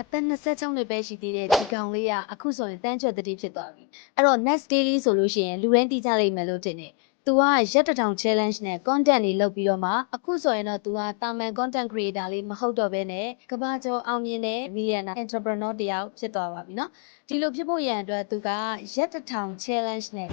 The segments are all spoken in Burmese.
အသက်26နှစ်ပဲရှိသေးတဲ့ဒီကောင်လေးကအခုဆိုရင်တန်းကျွတ်တတိဖြစ်သွားပြီအဲ့တော့ next daily ဆိုလို့ရှိရင်လူရင်းတီးကြလိမ့်မယ်လို့ထင်တယ်သူကရက်တစ်ထောင် challenge နဲ့ content တွေလုပ်ပြီးတော့မှအခုဆိုရင်တော့သူကတာမန် content creator လေးမဟုတ်တော့ဘဲနဲ့ကမ္ဘာကျော်အောင်မြင်တဲ့ millionaire entrepreneur တယောက်ဖြစ်သွားပါပြီเนาะဒီလိုဖြစ်ဖို့ရန်အတွက်သူကရက်တစ်ထောင် challenge နဲ့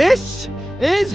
This is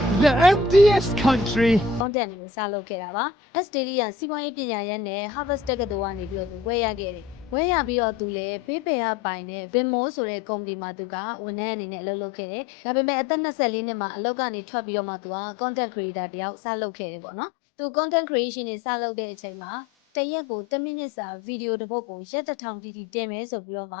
the emptiest country. content တွေကိုစလုပ်ခဲ့တာပါ။ S Daily ကစီးပွားရေးပညာရပ်နဲ့ Harvard တက္ကသိုလ်ကနေပြီးတော့သူဝယ်ရခဲ့တယ်။ ဝယ်ရပြီးတော့သူလည်းဖေးပေရပိုင်တဲ့ Vimo ဆိုတဲ့ကုမ္ပဏီမှာသူကဝန်ထမ်းအနေနဲ့အလုပ်လုပ်ခဲ့တယ်။ဒါပေမဲ့အသက်24နှစ်မှာအလုပ်ကနေထွက်ပြီးတော့မှသူက content creator တယောက်စလုပ်ခဲ့တယ်ပေါ့နော်။သူ content creation တွေစလုပ်တဲ့အချိန်မှာတရက်ကို10မိနစ်စာဗီဒီယိုတစ်ပုဒ်ကိုရက်တစ်ထောင်တီတီတင်မယ်ဆိုပြီးတော့မှ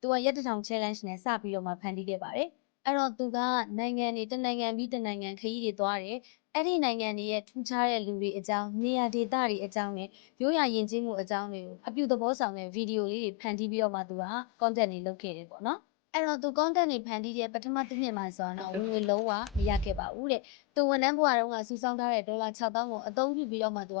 သူကရက်တစ်ထောင် challenge နဲ့စပြီးတော့မှဖန်တီးခဲ့ပါတယ်။ အဲ့တော့သူကနိုင်ငံတွေတစ်နိုင်ငံပြီးတစ်နိုင်ငံခရီးတွေသွားတယ်အဲ့ဒီနိုင်ငံတွေရဲ့ထူးခြားတဲ့လူတွေအကြောင်းနေရာဒေသတွေအကြောင်းနဲ့ရိုးရာယဉ်ကျေးမှုအကြောင်းတွေကိုအပြုသဘောဆောင်တဲ့ဗီဒီယိုလေးတွေဖန်တီးပြီးတော့မှသူက content တွေလုပ်ခဲ့တယ်ပေါ့နော်အဲ့တော့သူ content တွေဖန်တီးတဲ့ပထမတစ်နှစ်မှာဆိုတော့ဝင်ငွေလုံးဝမရခဲ့ပါဘူးတဲ့သူဝန်ထမ်းဘဝတုန်းကစုဆောင်းထားတဲ့ဒေါ်လာ6000ကိုအသုံးပြုပြီးတော့မှသူက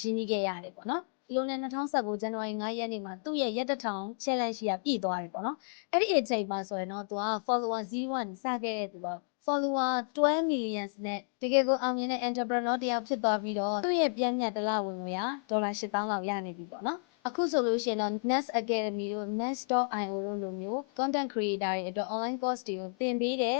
ရင်းနှီးခဲ့ရတယ်ပေါ့နော် ဒီလိုနဲ့2019ဇန်နဝါရီ9ရက်နေ့မှာသူ့ရဲ့ရက်တစ်ထောင် challenge ကြီးကပြည့်သွားတယ်ပေါ့နော်အဲ့ဒီအချိန်မှာဆိုရင်တော့သူက follower 01စခဲ့တဲ့သူပါ follower 12 million နဲ့တကယ်ကိုအောင်မြင်တဲ့ entrepreneur တယောက်ဖြစ်သွားပြီးတော့သူ့ရဲ့ပြန်မြတ်တစ်လဝင်ငွေကဒေါ်လာ8000လောက်ရနေပြီပေါ့နော်အခုဆိုလို့ရှိရင်တော့ Nest Academy တို့ Nest.io တို့လိုမျိုး content creator တွေအတွက် online course တွေကိုသင်ပေးတဲ့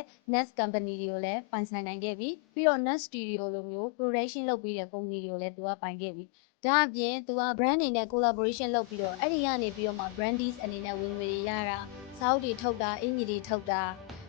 Nest company တွေကိုလည်းပိုင်ဆိုင်နိုင်ခဲ့ပြီပြီးတော့ Nest Studio လိုမျိုး production လုပ်ပေးတဲ့ company တွေကိုလည်းသူကပိုင်ခဲ့ပြီ ဒါအပြင်သူက brand အနေနဲ့ collaboration လုပ်ပြီးတော့အဲ့ဒီကနေပြီးတော့မှ brandies အနေနဲ့ဝင်ငွေတွေရတာစာအုပ်တွေထုတ်တာအင်ဂျီတွေထုတ်တာ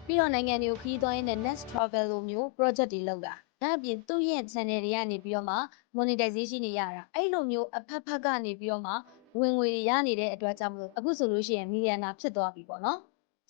ပြီးတော့နိုင်ငံတွေကိုခရီးသွားရင်းနဲ့ next travel လိုမျိုး project တွေလုပ်တာဒါအပြင်သူ့ရဲ့ channel တွေကနေပြီးတော့မှ monetization တွေရတာအဲ့လိုမျိုးအဖက်ဖက်ကနေပြီးတော့မှဝင်ငွေတွေရနေတဲ့အတွက်ကြောင့်မလို့အခုဆိုလို့ရှိရင် millionaire ဖြစ်သွားပြီပေါ့နော်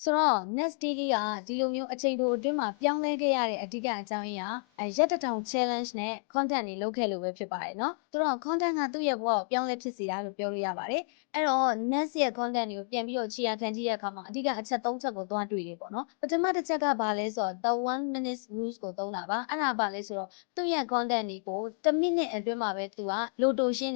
ဆိုတော့ next day ကဒီလိုမျိုးအချိန်တိုအတွင်းမှာပြောင်းလဲခဲ့ရတဲ့အဓိကအကြောင်းရင်းကအဲရက်တစ်ထောင် challenge နဲ့ content တွေလုပ်ခဲ့လို့ပဲဖြစ်ပါတယ်เนาะဆိုတော့ content ကသူ့ရဲ့ဘဝကိုပြောင်းလဲဖြစ်စေတာလို့ပြောလို့ရပါတယ်အဲ့တော့ next ရဲ့ content တွေကိုပြန်ပြီးတော့ခြေရာခံကြည့်တဲ့အခါမှာအဓိကအချက်၃ချက်ကိုသွားတွေ့တယ်ပေါ့နော်ပထမတစ်ချက်ကဘာလဲဆိုတော့ the 1 minute rules ကိုသုံးတာပါအဲ့ဒါဘာလဲဆိုတော့သူ့ရဲ့ content တွေကို1 minute အတွင်းမှာပဲသူကလိုတိုရှင်း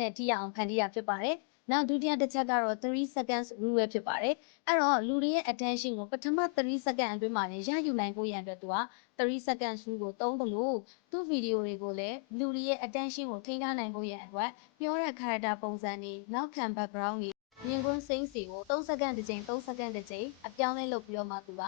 နဲ့ထိရအောင်ဖန်တီးရဖြစ်ပါတယ် နောက်ဒုတိယတစ်ချက်ကတော့3 seconds rule ပဲဖြစ်ပါတယ်အဲ့တော့လူတွေရဲ့ attention ကိုပထမ3 second အတွင်းမှာလည်းရယူနိုင်ဖို့ရန်အတွက်သူက3 seconds rule ကိုသုံးတယ်လို့သူ့ဗီဒီယိုတွေကိုလည်းလူတွေရဲ့ attention ကိုထိန်းထားနိုင်ဖို့ရန်အတွက်ပြောတဲ့ character ပုံစံတွေနောက်ခံ background တွေ မြင်ကွင်းစိမ့်စီကို3စက္ကန့်တစ်ကြိမ်3စက္ကန့်တစ်ကြိမ်အပြောင်းလဲလုပ်ပြီးတော့မှသူက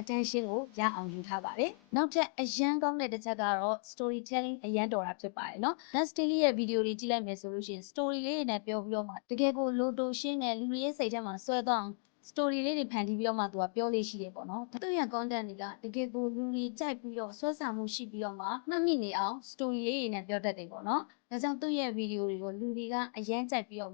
attention ကိုရအောင်ယူထားပါတယ်။နောက်ထပ်အရန်ကောင်းတဲ့တစ်ချက်ကတော့ storytelling အရန်တော်တာဖြစ်ပါတယ်နော်။ Next daily ရဲ့ဗီဒီယိုလေးကြည့်လိုက်မယ်ဆိုလို့ရှိရင် story လေးတွေနဲ့ပြောပြီးတော့မှတကယ်ကိုလိုတိုရှင်းနဲ့လူတွေရဲ့စိတ်ထဲမှာဆွဲသွားအောင် story လေးတွေဖန်တီးပြီးတော့မှသူကပြောလေးရှိတယ်ပေါ့နော်။သူ့ရဲ့ content တွေကတကယ်ကိုလူတွေကြိုက်ပြီးတော့ဆွဲဆောင်မှုရှိပြီးတော့မှမှတ်မိနေအောင် story လေးတွေနဲ့ပြောတတ်တယ်ပေါ့နော်။ဒါကြောင့်သူ့ရဲ့ဗီဒီယိုတွေကိုလူတွေကအရန်ကြိုက်ပြီးတော့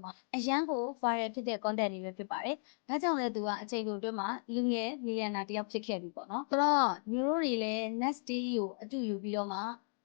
မှအရန်ကို viral ဖြစ်တဲ့ content တွေပဲဖြစ်ပါတယ်။ဒါကြောင့်လည်းသူကအချိန်တိုအတွင်းမှာလူငယ် millionaire တယောက်ဖြစ်ခဲ့ပြီပေါ့နော်။ဆိုတော့မျိုးတို့တွေလည်း next day ကိုအတူယူပြီးတော့မှ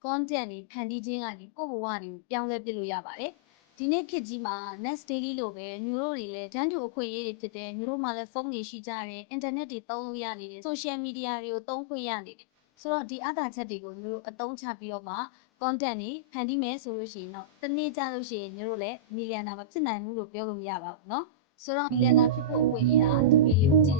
content တွေဖန်တီးခြင်းကနေကိုယ့်ဘဝတွေကိုပြောင်းလဲပြလို့ရပါတယ်။ ဒီနေ့ခေတ်ကြီးမှာ next daily လို့ပဲမျိုးတို့တွေလည်းတန်းတူအခွင့်အရေးတွေဖြစ်တယ်မျိုးတို့မှလည်းဖုန်းတွေရှိကြတယ် internet တွေသုံးလို့ရနေတယ် social media တွေကိုသုံးခွင့်ရနေတယ်ဆိုတော့ဒီအသာချက်တွေကိုမျိုးတို့အသုံးချပြီးတော့မှ content တွေဖန်တီးမယ်ဆိုလို့ရှိရင်တော့တနေ့ကြလို့ရှိရင်မျိုးတို့လည်း millionaire မဖြစ်နိုင်ဘူးလို့ပြောလို့မရပါဘူးเนาะဆိုတော့ millionaire ဖြစ်ဖို့ဝင်ရတာဒီဗီဒီယိုကြည့်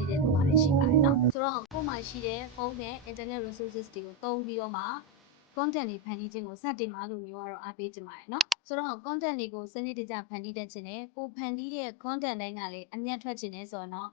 နေတဲ့သူမှလည်းရှိပါတယ်เนาะဆိုတော့ကိုယ်မှရှိတဲ့ဖုန်းနဲ့ internet resources တွေကိုသုံးပြီးတော့မှ content တွေဖန်တီးခြင်းကိုစတင်ပါလို့မျိုးကတော့အားပေးချင်ပါတယ်နော်ဆိုတော့ content တွေကိုစနစ်တကျဖန်တီးတတ်ခြင်းနဲ့ကိုဖန်တီးတဲ့ content တိုင်းကလည်းအမြတ်ထွက်ခြင်းနဲ့ဆိုတော့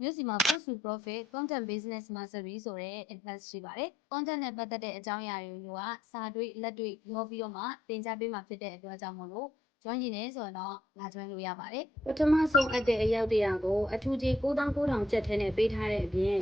မျိုးစီမှာ cost to profit content business mastery ဆိုတဲ့ advice ရှိပါတယ် content နဲ့ပတ်သက်တဲ့အကြောင်းအရာတွေကစာတွေလက်တွေရောပြီးတော့မှသင်ကြားပေးမှာဖြစ်တဲ့အတွက်ကြောင့်မို့လို့ join နေတယ်ဆိုတော့လာ join လို့ရပါတယ်ပထမဆုံးအပ်တဲ့အရောက်တရားကိုအထူးကြီး9900ကျပ်ထဲနဲ့ပေးထားတဲ့အပြင်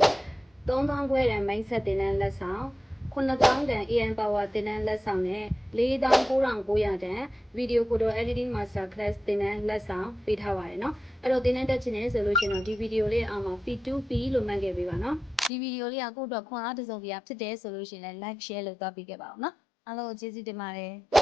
3000ခွဲတဲ့ mindset သင်တန်းလက်ဆောင် 9000တန် EN power တင်တဲ့လက်ဆောင်နဲ့4900တန် video photo editing master class တင်တဲ့လက်ဆောင်ပေးထားပါတယ်เนาะအဲ့တော့တင်တဲ့တက်ချင်နေဆိုလို့ရှိရင်တော့ဒီဗီဒီယိုလေးအောက်မှာ P2P လို့မှတ်ခဲ့ပေးပါเนาะဒီဗီဒီယိုလေးကကိုယ့်အတွက်ခွန်အားတစ်စုံတရာဖြစ်တယ်ဆိုလို့ရှိရင်လည်း like share လုပ်သွားပေးခဲ့ပါဦးเนาะအားလုံးကိုကျေးဇူးတင်ပါတယ်